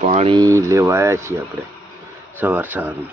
પાણી લેવાયા છીએ આપણે સવાર સવારનું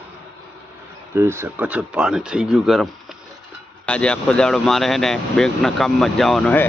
જોઈ શકો છો પાણી થઈ ગયું ગરમ. આજે આખો દાડો મારે હે ને બેંકના કામમાં જ જવાનું હે.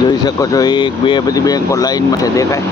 જોઈ શકો છો, એક, બે બધી બેંકો લાઈનમાં છે, દેખાય.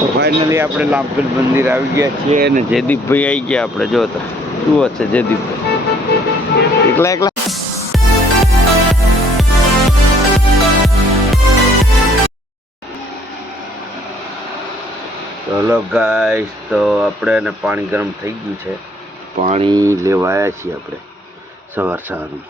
તો ફાઇનલી આપણે લાંપીલ મંદિર આવી ગયા છીએ અને જયદીપભાઈ આવી ગયા આપણે જોતા શું હશે જયદીપભાઈ. એકલા એકલા. હેલો ગાઈસ તો આપણે ને પાણી ગરમ થઈ ગયું છે. પાણી લેવાયા છીએ આપણે સવાર સવારમાં.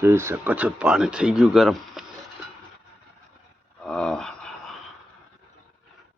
તો એ સકછત પાણી થઈ ગયું ગરમ.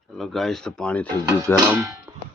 ચલો ગાઈસ તો પાણી થઈ ગયું ગરમ.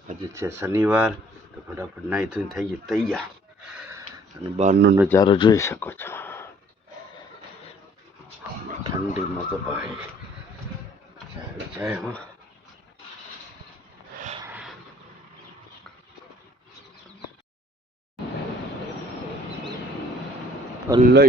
આજે છે શનિવાર. તો ફટાફટ નાહી થઈને થઈ ગઈ તૈયાર. અને બહારનો નજારો જોઈ શકો છો. ઠંડીમાં તો ભાઈ Trời trời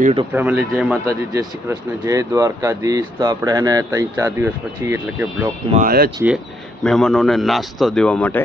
યુટ્યુબ ફેમિલી જય માતાજી જય શ્રી કૃષ્ણ જય દ્વારકાધીશ. તો આપણે એને ત્રણ ચાર દિવસ પછી એટલે કે બ્લોકમાં આવ્યા છીએ મહેમાનોને નાસ્તો દેવા માટે.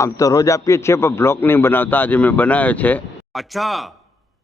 આમ તો રોજ આપીએ છીએ પણ બ્લોક નહીં બનાવતા. આજે મેં બનાવ્યો છે. અચ્છા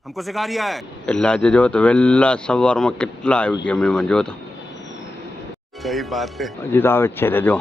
હમકો સિખા રહ્યા એટલે આજે જોવો તો વહેલા સવારમાં કેટલા આવી ગયા મહેમાન જોવો તો. સહી વાત હજી તો આવે જ છે જો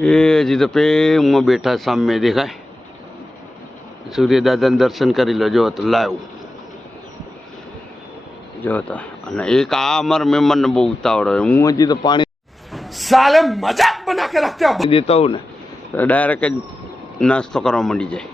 એ હજી તો પેમાં બેઠા સામે દેખાય સૂર્યદાદાને દર્શન કરી લો જો તો લાવ જો તો અને એક આ અમારા મહેમાનને બહુ ઉતાવળ હોય હું હજી તો પાણી સાલે મજાક બના કે રાખતા દેતા હું ને ડાયરેક્ટ જ નાસ્તો કરવા માંડી જાય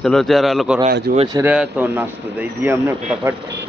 ચલો ત્યારે આ લોકો રાહ જુએ છે રહ્યા તો નાસ્તો દઈ દઈએ અમને ફટાફટ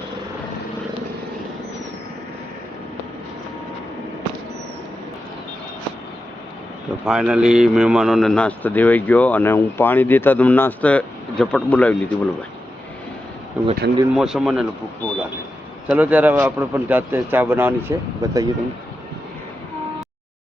તો ફાઇનલી મહેમાનોને નાસ્તો દેવાઈ ગયો અને હું પાણી દેતા તો નાસ્તો ઝપટ બોલાવી લીધી, બોલો ભાઈ. કેમ કે ઠંડીનું મોસમ અને ભૂખ બહુ લાગે. ચલો ત્યારે હવે આપણે પણ જાતે ચા બનાવવાની છે. બતાવીએ તમને.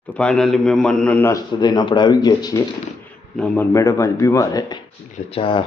તો ફાઇનલી મહેમાનનો નાસ્તો દઈને આપણે આવી ગયા છીએ. અને અમારા મેડમ આજ બીમાર હે, એટલે ચા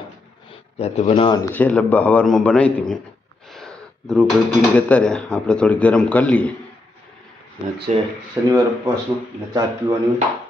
જાતે બનાવવાની છે. એટલે હવારમાં બનાવી હતી મેં. ધ્રુવભાઈ પીને જતા રહ્યા. આપણે થોડી ગરમ કરી લઈએ. છે શનિવાર ઉપવાસનું એટલે ચા પીવાની હોય.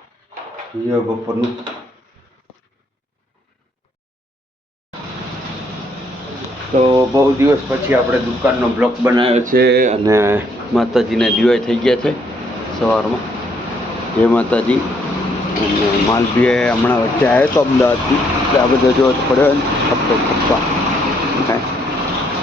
જોઈએ બપોરનું તો બહુ દિવસ પછી આપણે દુકાનનો બ્લોક બનાવ્યો છે અને માતાજીને દિવાળી થઈ ગયા છે સવારમાં. જય માતાજી. અને માલભીએ હમણાં વચ્ચે આવ્યો હતો અમદાવાદથી. એટલે આ બધો જો પડ્યો ને ખપતો ખપવા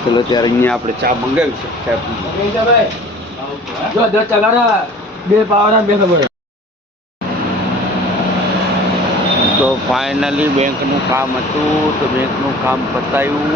ચલો ત્યારે અહીંયા આપણે ચા મંગાવી છે ચા બે પાવડા બે ખબર તો ફાઇનલી બેંકનું કામ હતું, તો બેંકનું કામ પતાવ્યું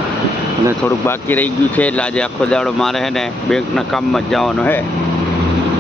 અને થોડુંક બાકી રહી ગયું છે, એટલે આજે આખો દાડો મારે હે ને બેંકના કામમાં જ જવાનું હે.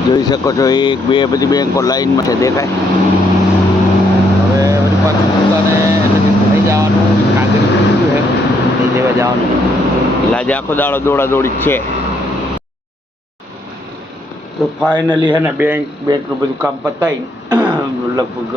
જોઈ શકો છો, એક, બે બધી બેંકો લાઈનમાં છે, દેખાય. હવે વળી પાછું પોતાને થઈ જવાનું, કાગળ લેવા જવાનું. એટલે આજે આખો દાડો દોડા દોડી છે. તો ફાઇનલી હે ને બેંક, બેંકનું બધું કામ પતાવી લગભગ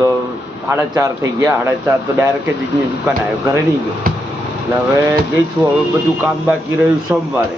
સાડા ચાર થઈ ગયા. સાડા ચાર તો ડાયરેક્ટ જ દુકાન આવ્યો. ઘરે નહીં ગયો. એટલે હવે જઈશું. હવે બધું કામ બાકી રહ્યું સોમવારે.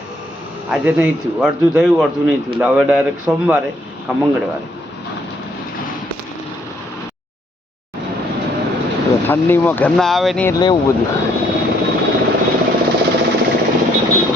આજે નહીં થયું. અડધું થયું, અડધું નહીં થયું. એટલે હવે ડાયરેક્ટ સોમવારે કા મંગળવારે. ઠંડીમાં ઘરના આવે નહીં એટલે એવું બધું.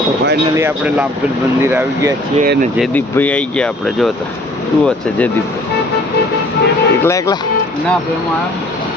તો ફાઇનલી આપણે લાંપીલ મંદિર આવી ગયા છીએ અને જયદીપભાઈ આવી ગયા આપણે. જોતા શું હશે જયદીપભાઈ. એકલા એકલા?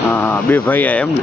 હા બે ભાઈ એમ ને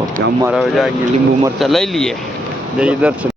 ઓકે અમારા લીંબુ મરચા લઈ લઈએ. જય દર્શન.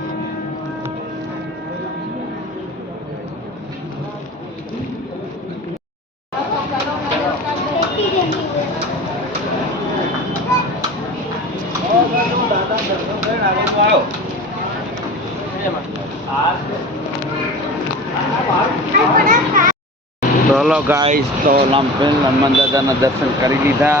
તો હલો ગાઈસ તો લાંપેલ હનુમાન દાદાના દર્શન કરી લીધા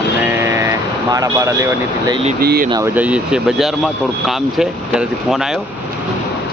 અને માળા બાળા લેવાની લઈ લીધી અને હવે જઈએ છીએ બજારમાં. થોડુંક કામ છે, ઘરેથી ફોન આવ્યો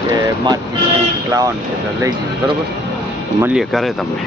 કે માર્કેટ લાવવાનું છે તો લઈ જઈએ, બરોબર? મળીએ ઘરે તમને.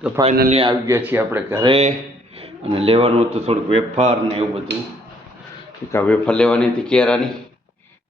તો ફાઇનલી આવી ગયા છીએ આપણે ઘરે અને લેવાનું હતું થોડુંક વેફર ને એવું બધું. એક આ વેફર લેવાની હતી કેરાની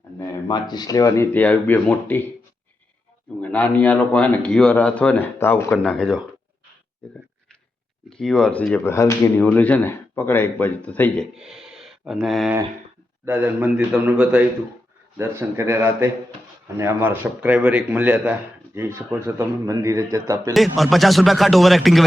અને માચીસ લેવાની હતી આવી બે મોટી. નાની આ લોકો હે ને ઘીવાર હાથ હોય ને તાવ કરી નાખે જો. ઘીવાર થઈ જાય હરકીની ઓલું છે ને પકડાય એક બાજુ તો થઈ જાય. અને દાદાનું મંદિર તમને બતાવ્યું હતું દર્શન કર્યા રાતે. અને અમારા સબસ્ક્રાઈબર એક મળ્યા હતા જઈ શકો છો તમે મંદિરે જતા પહેલા. પચાસ રૂપિયા કાટ ઓવર એક્ટિંગ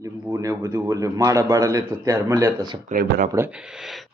લીંબુ ને એવું બધું બોલે માળા બાળા લે તો ત્યારે મળ્યા હતા સબસ્ક્રાઈબર આપણે.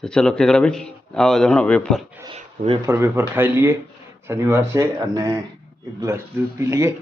તો ચલો કેકડાભાઈ આવો જાણો વેફર. વેફર વેફર ખાઈ લઈએ. શનિવાર છે અને એક ગ્લાસ દૂધ પી લઈએ.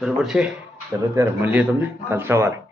બરાબર છે? ચલો ત્યારે મળીએ તમને કાલ સવારે.